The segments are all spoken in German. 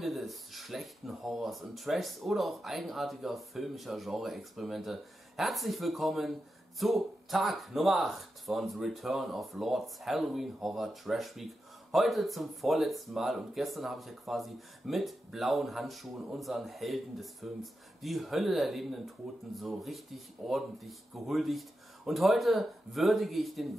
Freunde des schlechten Horrors und Trashs oder auch eigenartiger filmischer Genre-Experimente, herzlich willkommen zu Tag Nummer 8 von The Return of Lords Halloween Horror Trash Week. Heute zum vorletzten Mal und gestern habe ich ja quasi mit blauen Handschuhen unseren Helden des Films die Hölle der lebenden Toten so richtig ordentlich gehuldigt und heute würdige ich den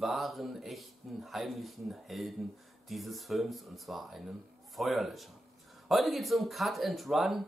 wahren, echten, heimlichen Helden dieses Films und zwar einem Feuerlöscher. Heute geht es um Cut and Run,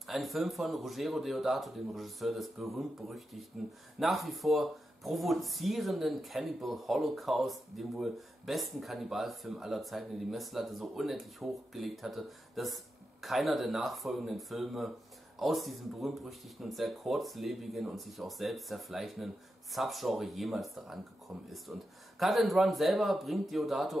ein Film von Ruggero Deodato, dem Regisseur des berühmt-berüchtigten, nach wie vor provozierenden Cannibal Holocaust, dem wohl besten Kannibalfilm aller Zeiten, der die Messlatte so unendlich hochgelegt hatte, dass keiner der nachfolgenden Filme aus diesem berühmt-berüchtigten und sehr kurzlebigen und sich auch selbst zerfleischenden Subgenre jemals daran gekommen ist. Und Cut and Run selber bringt Diodato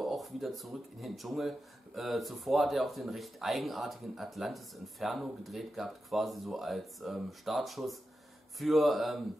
auch wieder zurück in den Dschungel. Äh, zuvor hat er auch den recht eigenartigen Atlantis Inferno gedreht gehabt, quasi so als ähm, Startschuss für ähm,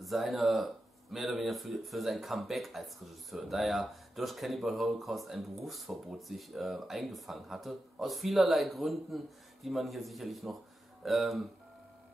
seine mehr oder weniger für, für sein Comeback als Regisseur, da er durch Cannibal Holocaust ein Berufsverbot sich äh, eingefangen hatte. Aus vielerlei Gründen, die man hier sicherlich noch ähm,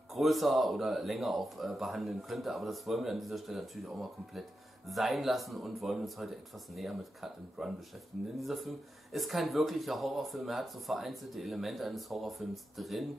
größer oder länger auch äh, behandeln könnte, aber das wollen wir an dieser Stelle natürlich auch mal komplett sein lassen und wollen uns heute etwas näher mit Cut and Run beschäftigen. Denn dieser Film ist kein wirklicher Horrorfilm, er hat so vereinzelte Elemente eines Horrorfilms drin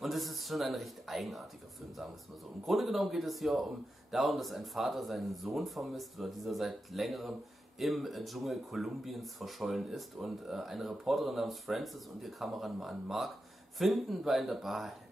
und es ist schon ein recht eigenartiger Film, sagen wir es mal so. Im Grunde genommen geht es hier um darum, dass ein Vater seinen Sohn vermisst oder dieser seit längerem im Dschungel Kolumbiens verschollen ist und äh, eine Reporterin namens Francis und ihr Kameramann Mark finden bei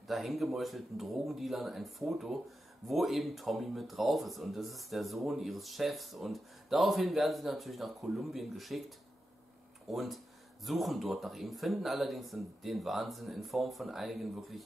dahingemeuchelten Drogendealern ein Foto, wo eben Tommy mit drauf ist. Und das ist der Sohn ihres Chefs. Und daraufhin werden sie natürlich nach Kolumbien geschickt und suchen dort nach ihm, finden allerdings den Wahnsinn in Form von einigen wirklich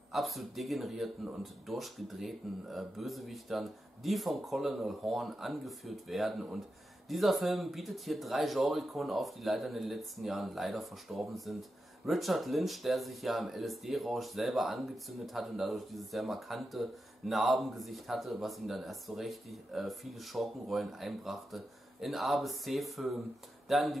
absolut degenerierten und durchgedrehten äh, Bösewichtern, die von Colonel Horn angeführt werden. Und dieser Film bietet hier drei Genre-Ikonen auf, die leider in den letzten Jahren leider verstorben sind. Richard Lynch, der sich ja im LSD-Rausch selber angezündet hat und dadurch dieses sehr markante Narbengesicht hatte, was ihm dann erst so richtig äh, viele Schurkenrollen einbrachte. In A bis C-Filmen. Dann die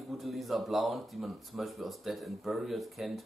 gute Lisa Blount, die man zum Beispiel aus Dead and Buried kennt.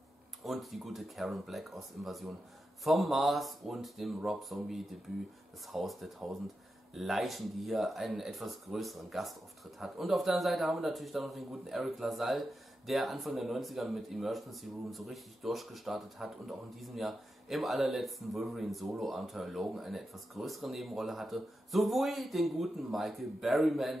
Und die gute Karen Black aus Invasion vom Mars und dem Rob Zombie-Debüt Das Haus der Tausend Leichen, die hier einen etwas größeren Gastauftritt hat. Und auf der anderen Seite haben wir natürlich dann noch den guten Eric LaSalle, der Anfang der 90er mit Emergency Room so richtig durchgestartet hat und auch in diesem Jahr im allerletzten Wolverine Solo Abenteuer Logan eine etwas größere Nebenrolle hatte, sowohl den guten Michael Berryman,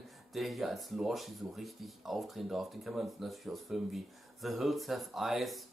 der hier als Lorshi so richtig auftreten darf. Den kennt man natürlich aus Filmen wie The Hills Have Eyes,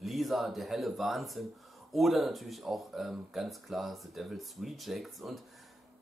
Lisa, der helle Wahnsinn oder natürlich auch ähm, ganz klar The Devil's Rejects und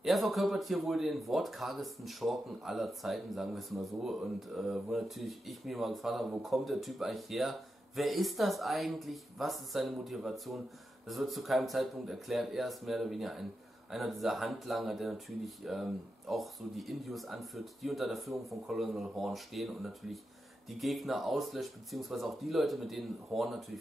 er verkörpert hier wohl den wortkargesten Schurken aller Zeiten, sagen wir es mal so. Und äh, wo natürlich ich mir mal gefragt habe, wo kommt der Typ eigentlich her? Wer ist das eigentlich? Was ist seine Motivation? Das wird zu keinem Zeitpunkt erklärt. Er ist mehr oder weniger ein, einer dieser Handlanger, der natürlich ähm, auch so die Indios anführt, die unter der Führung von Colonel Horn stehen und natürlich die Gegner auslöscht, beziehungsweise auch die Leute, mit denen Horn natürlich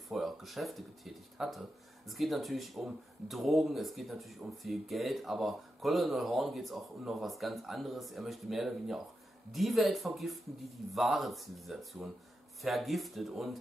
vorher auch Geschäfte getätigt hatte. Es geht natürlich um Drogen, es geht natürlich um viel Geld, aber Colonel Horn geht es auch um noch was ganz anderes. Er möchte mehr oder weniger auch die Welt vergiften, die die wahre Zivilisation vergiftet. Und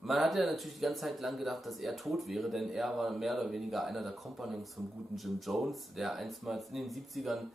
man hat ja natürlich die ganze Zeit lang gedacht, dass er tot wäre, denn er war mehr oder weniger einer der Kompagnons vom guten Jim Jones, der einstmals in den 70ern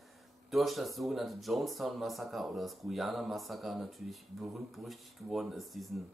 durch das sogenannte Jonestown-Massaker oder das Guyana-Massaker natürlich berühmt berüchtigt geworden ist, diesen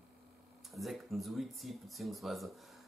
Sektensuizid bzw.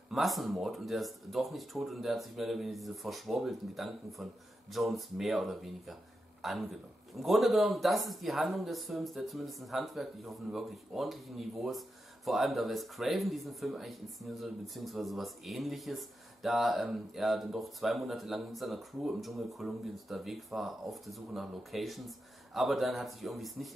Massenmord und der ist doch nicht tot und der hat sich mehr oder weniger diese verschwurbelten Gedanken von Jones mehr oder weniger angenommen. Im Grunde genommen, das ist die Handlung des Films, der zumindest handwerklich auf einem wirklich ordentlichen Niveau ist. Vor allem, da Wes Craven diesen Film eigentlich inszenieren soll, beziehungsweise sowas ähnliches, da ähm, er dann doch zwei Monate lang mit seiner Crew im Dschungel Kolumbiens unterwegs war, auf der Suche nach Locations aber dann hat sich irgendwie es nicht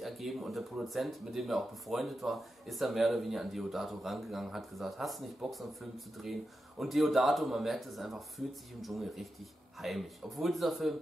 ergeben und der Produzent, mit dem er auch befreundet war, ist dann mehr oder weniger an Deodato rangegangen, hat gesagt, hast du nicht Bock, so einen Film zu drehen? Und Deodato, man merkt es einfach, fühlt sich im Dschungel richtig heimisch. Obwohl dieser Film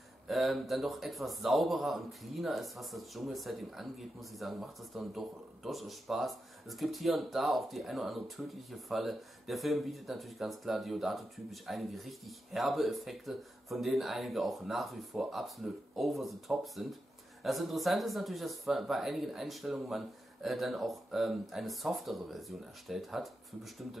ähm, dann doch etwas sauberer und cleaner ist, was das Dschungelsetting angeht, muss ich sagen, macht es dann doch durchaus Spaß. Es gibt hier und da auch die eine oder andere tödliche Falle. Der Film bietet natürlich ganz klar Diodato-typisch einige richtig herbe Effekte, von denen einige auch nach wie vor absolut over the top sind. Das Interessante ist natürlich, dass bei einigen Einstellungen man äh, dann auch ähm, eine softere Version erstellt hat für bestimmte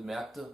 Märkte,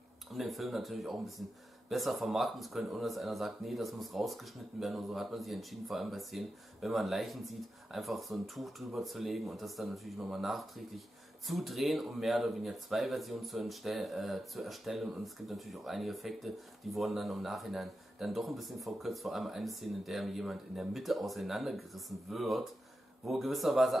um den Film natürlich auch ein bisschen besser vermarkten zu können, ohne dass einer sagt, nee, das muss rausgeschnitten werden und so hat man sich entschieden, vor allem bei Szenen, wenn man Leichen sieht, einfach so ein Tuch drüber zu legen und das dann natürlich nochmal nachträglich zu drehen, um mehr oder weniger zwei Versionen zu, äh, zu, erstellen. Und es gibt natürlich auch einige Effekte, die wurden dann im Nachhinein dann doch ein bisschen verkürzt. Vor allem eine Szene, in der jemand in der Mitte auseinandergerissen wird, wo gewisserweise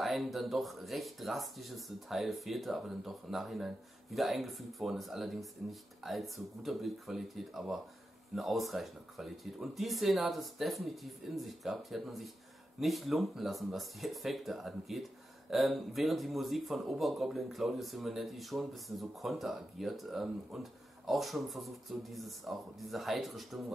ein dann doch recht drastisches Detail fehlte, aber dann doch im Nachhinein wieder eingefügt worden ist. Allerdings in nicht allzu guter Bildqualität, aber eine ausreichende Qualität. Und die Szene hat es definitiv in sich gehabt. Hier hat man sich nicht lumpen lassen, was die Effekte angeht. Ähm, während die Musik von Obergoblin Claudio Simonetti schon ein bisschen so konter agiert ähm, und auch schon versucht, so dieses, auch diese heitere Stimmung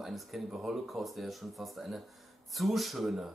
eines Cannibal Holocaust, der ja schon fast eine zu schöne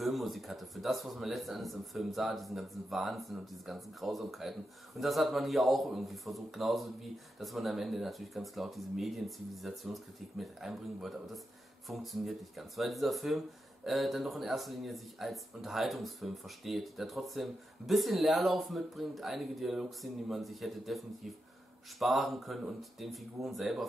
Filmmusik hatte, für das, was man letztendlich im Film sah, diesen ganzen Wahnsinn und diese ganzen Grausamkeiten. Und das hat man hier auch irgendwie versucht, genauso wie, dass man am Ende natürlich ganz klar diese Medienzivilisationskritik mit einbringen wollte, aber das funktioniert nicht ganz, weil dieser Film äh, dann doch in erster Linie sich als Unterhaltungsfilm versteht, der trotzdem ein bisschen Leerlauf mitbringt, einige Dialogszenen, die man sich hätte definitiv sparen können und den Figuren selber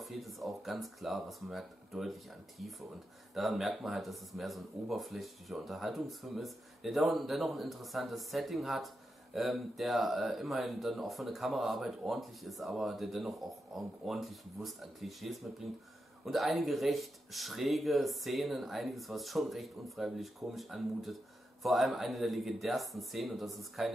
fehlt es auch ganz klar, was man merkt, deutlich an Tiefe. Und daran merkt man halt, dass es mehr so ein oberflächlicher Unterhaltungsfilm ist, der dennoch ein interessantes Setting hat, ähm, der äh, immerhin dann auch von der Kameraarbeit ordentlich ist, aber der dennoch auch ordentlichen Wust an Klischees mitbringt. Und einige recht schräge Szenen, einiges, was schon recht unfreiwillig komisch anmutet. Vor allem eine der legendärsten Szenen, und das ist keine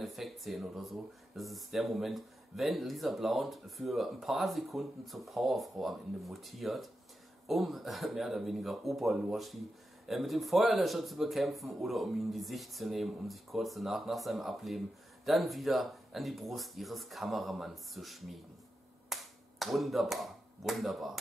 Effektszene oder so, das ist der Moment, wenn Lisa Blount für ein paar Sekunden zur Powerfrau am Ende mutiert, um äh, mehr oder weniger Oberlorchi äh, mit dem Feuerlöscher zu bekämpfen oder um ihn die Sicht zu nehmen, um sich kurz danach, nach seinem Ableben, dann wieder an die Brust ihres Kameramanns zu schmiegen. Wunderbar, wunderbar.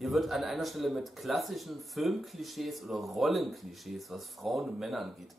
Hier wird an einer Stelle mit klassischen Filmklischees oder Rollenklischees, was Frauen und Männer angeht,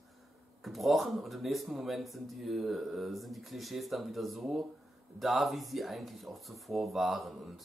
gebrochen und im nächsten Moment sind die, äh, sind die Klischees dann wieder so da, wie sie eigentlich auch zuvor waren. Und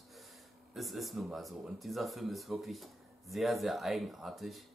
es ist nun mal so. Und dieser Film ist wirklich sehr, sehr eigenartig.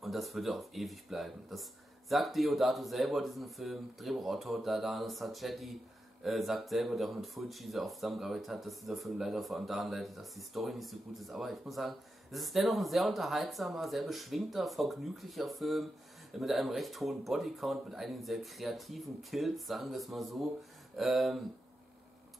Und das würde auf ewig bleiben. Das sagt Deodato selber, diesen Film, Drehbuchautor Dadano Sacchetti, äh, sagt selber, der auch mit Fulci sehr oft zusammengearbeitet hat, dass dieser Film leider vor allem daran leidet, dass die Story nicht so gut ist. Aber ich muss sagen, es ist dennoch ein sehr unterhaltsamer, sehr beschwingter, vergnüglicher Film mit einem recht hohen Bodycount, mit einigen sehr kreativen Kills, sagen wir es mal so. Ähm,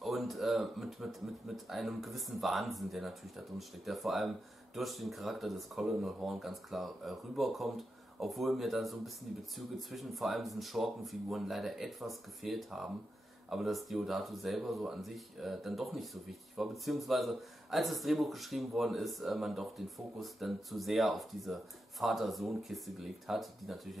und äh, mit, mit, mit, mit einem gewissen Wahnsinn, der natürlich da drin steckt, der vor allem durch den Charakter des Colonel Horn ganz klar äh, rüberkommt, obwohl mir dann so ein bisschen die Bezüge zwischen vor allem diesen Schurkenfiguren leider etwas gefehlt haben aber dass Diodato selber so an sich äh, dann doch nicht so wichtig war, beziehungsweise als das Drehbuch geschrieben worden ist, äh, man doch den Fokus dann zu sehr auf diese Vater-Sohn-Kiste gelegt hat, die natürlich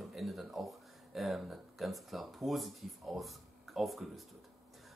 am Ende dann auch ähm, ganz klar positiv aus, aufgelöst wird.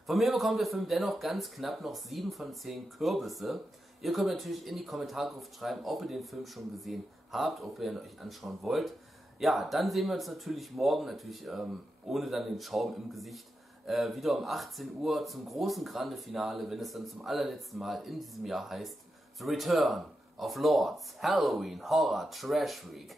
Von mir bekommt der Film dennoch ganz knapp noch 7 von 10 Kürbisse. Ihr könnt natürlich in die Kommentargruft schreiben, ob ihr den Film schon gesehen habt, ob ihr ihn euch anschauen wollt. Ja, dann sehen wir uns natürlich morgen, natürlich ähm, ohne dann den Schaum im Gesicht, äh, wieder um 18 Uhr zum großen Grande Finale, wenn es dann zum allerletzten Mal in diesem Jahr heißt The Return of Lords Halloween Horror Trash Week.